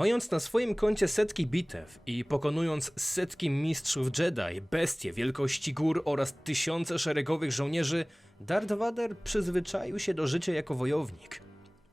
Mając na swoim koncie setki bitew i pokonując setki mistrzów Jedi, bestie wielkości gór oraz tysiące szeregowych żołnierzy, Darth Vader przyzwyczaił się do życia jako wojownik,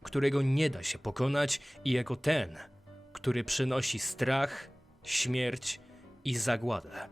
którego nie da się pokonać i jako ten, który przynosi strach, śmierć i zagładę.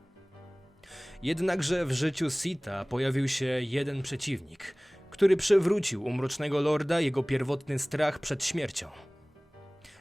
Jednakże w życiu Sita pojawił się jeden przeciwnik, który przywrócił u Mrocznego Lorda jego pierwotny strach przed śmiercią.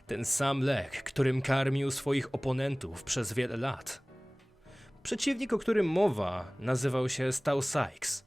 Ten sam lek, którym karmił swoich oponentów przez wiele lat. Przeciwnik, o którym mowa, nazywał się Stał Sykes.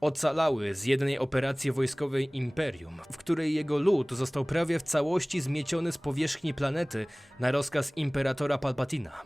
Ocalały z jednej operacji wojskowej Imperium, w której jego lud został prawie w całości zmieciony z powierzchni planety na rozkaz imperatora Palpatina.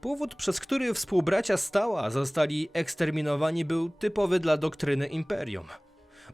Powód, przez który współbracia Stała zostali eksterminowani, był typowy dla doktryny Imperium,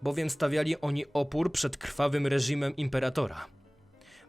bowiem stawiali oni opór przed krwawym reżimem imperatora.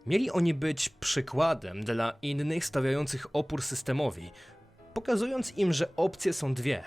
Mieli oni być przykładem dla innych stawiających opór systemowi, pokazując im, że opcje są dwie: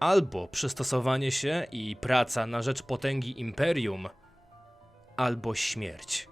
albo przystosowanie się i praca na rzecz potęgi imperium, albo śmierć.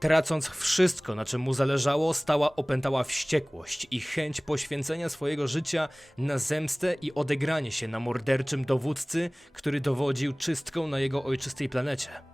Tracąc wszystko, na czym mu zależało, stała opętała wściekłość i chęć poświęcenia swojego życia na zemstę i odegranie się na morderczym dowódcy, który dowodził czystką na jego ojczystej planecie.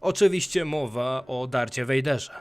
Oczywiście mowa o Darcie Wejderze.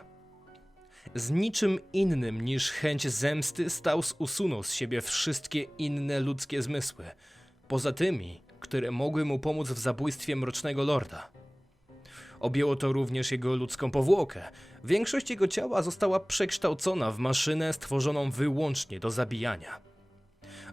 Z niczym innym niż chęć zemsty Staus usunął z siebie wszystkie inne ludzkie zmysły, poza tymi, które mogły mu pomóc w zabójstwie Mrocznego Lorda. Objęło to również jego ludzką powłokę. Większość jego ciała została przekształcona w maszynę stworzoną wyłącznie do zabijania.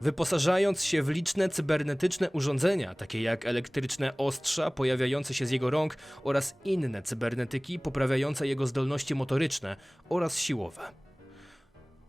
Wyposażając się w liczne cybernetyczne urządzenia, takie jak elektryczne ostrza pojawiające się z jego rąk oraz inne cybernetyki poprawiające jego zdolności motoryczne oraz siłowe.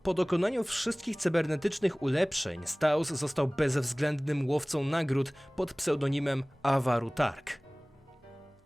Po dokonaniu wszystkich cybernetycznych ulepszeń, Staus został bezwzględnym łowcą nagród pod pseudonimem Avaru Tark.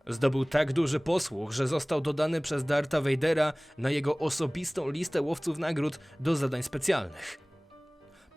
Zdobył tak duży posłuch, że został dodany przez Darta Vadera na jego osobistą listę łowców nagród do zadań specjalnych.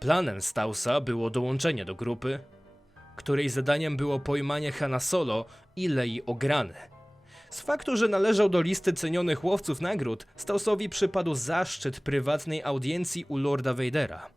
Planem Stausa było dołączenie do grupy, której zadaniem było pojmanie Hanna Solo i Lei Ograny. Z faktu, że należał do listy cenionych łowców nagród, Stausowi przypadł zaszczyt prywatnej audiencji u Lorda Vadera.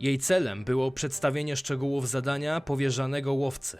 Jej celem było przedstawienie szczegółów zadania powierzanego łowcy.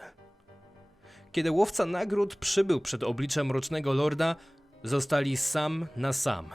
Kiedy łowca nagród przybył przed obliczem Mrocznego Lorda, zostali sam na sam.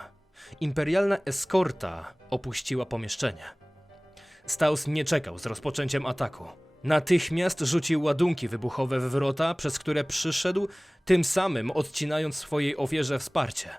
Imperialna eskorta opuściła pomieszczenie. Staus nie czekał z rozpoczęciem ataku. Natychmiast rzucił ładunki wybuchowe w wrota, przez które przyszedł, tym samym odcinając swojej ofierze wsparcie.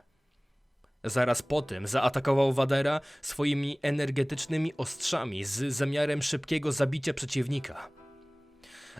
Zaraz po tym zaatakował Wadera swoimi energetycznymi ostrzami z zamiarem szybkiego zabicia przeciwnika.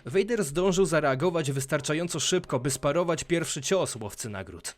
Vader zdążył zareagować wystarczająco szybko, by sparować pierwszy cios łowcy nagród.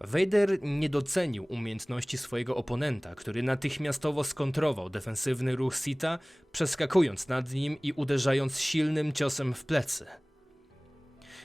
Vader nie docenił umiejętności swojego oponenta, który natychmiastowo skontrował defensywny ruch Sita, przeskakując nad nim i uderzając silnym ciosem w plecy.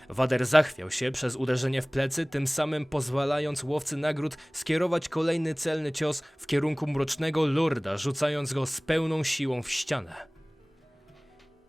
Wader zachwiał się przez uderzenie w plecy, tym samym pozwalając łowcy nagród skierować kolejny celny cios w kierunku mrocznego lorda, rzucając go z pełną siłą w ścianę.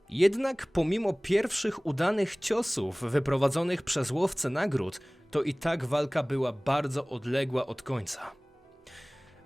Jednak pomimo pierwszych udanych ciosów wyprowadzonych przez łowcę nagród, to i tak walka była bardzo odległa od końca.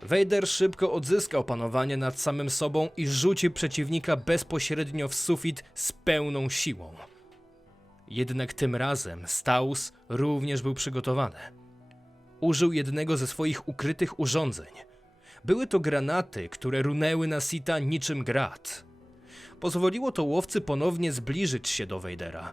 Vader szybko odzyskał panowanie nad samym sobą i rzucił przeciwnika bezpośrednio w sufit z pełną siłą. Jednak tym razem Staus również był przygotowany. Użył jednego ze swoich ukrytych urządzeń. Były to granaty, które runęły na Sita niczym grat. Pozwoliło to łowcy ponownie zbliżyć się do Vadera.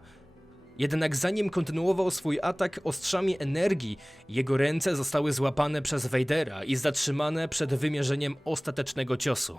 Jednak zanim kontynuował swój atak ostrzami energii, jego ręce zostały złapane przez Vadera i zatrzymane przed wymierzeniem ostatecznego ciosu.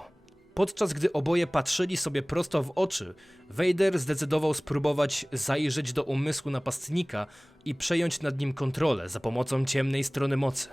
Podczas gdy oboje patrzyli sobie prosto w oczy, Vader zdecydował spróbować zajrzeć do umysłu napastnika i przejąć nad nim kontrolę za pomocą ciemnej strony mocy.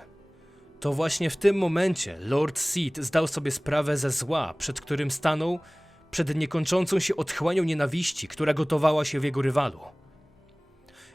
To właśnie w tym momencie Lord Seed zdał sobie sprawę ze zła, przed którym stanął, przed niekończącą się otchłanią nienawiści, która gotowała się w jego rywalu.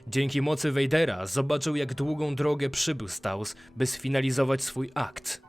Dzięki mocy Vadera zobaczył, jak długą drogę przybył Staus, by sfinalizować swój akt.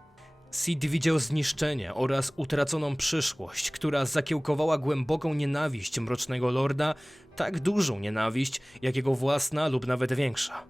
Sid widział zniszczenie oraz utraconą przyszłość, która zakiełkowała głęboką nienawiść Mrocznego Lorda, tak dużą nienawiść, jak jego własna lub nawet większa.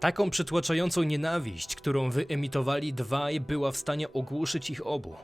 Taką przytłaczającą nienawiść, którą wyemitowali dwaj, była w stanie ogłuszyć ich obu.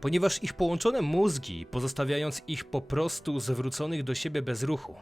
Ponieważ ich połączone mózgi, pozostawiając ich po prostu zwróconych do siebie bez ruchu.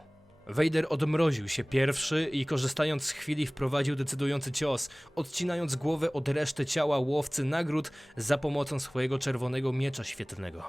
Vader odmroził się pierwszy i korzystając z chwili wprowadził decydujący cios, odcinając głowę od reszty ciała łowcy nagród za pomocą swojego czerwonego miecza świetlnego.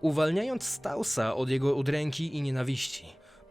Uwalniając Stausa od jego udręki i nienawiści.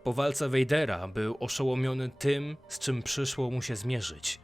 Po walce Vadera był oszołomiony tym, z czym przyszło mu się zmierzyć.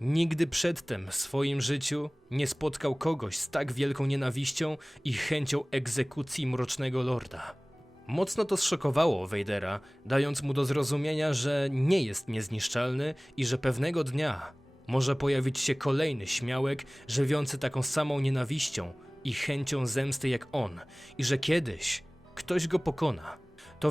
Nigdy przedtem w swoim życiu nie spotkał kogoś z tak wielką nienawiścią i chęcią egzekucji Mrocznego Lorda. Mocno to zszokowało Vadera, dając mu do zrozumienia, że nie jest niezniszczalny i że pewnego dnia może pojawić się kolejny śmiałek, żywiący taką samą nienawiścią i chęcią zemsty jak on, i że kiedyś ktoś go pokona. To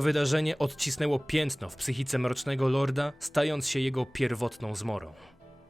wydarzenie odcisnęło piętno w psychice Mrocznego Lorda, stając się jego pierwotną zmorą.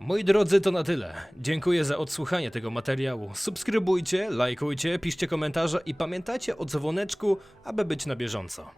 Moi drodzy, to na tyle. Dziękuję za odsłuchanie tego materiału. Subskrybujcie, lajkujcie, piszcie komentarze i pamiętajcie o dzwoneczku, aby być na bieżąco.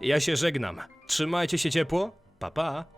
Ja się żegnam. Trzymajcie się ciepło. Pa pa.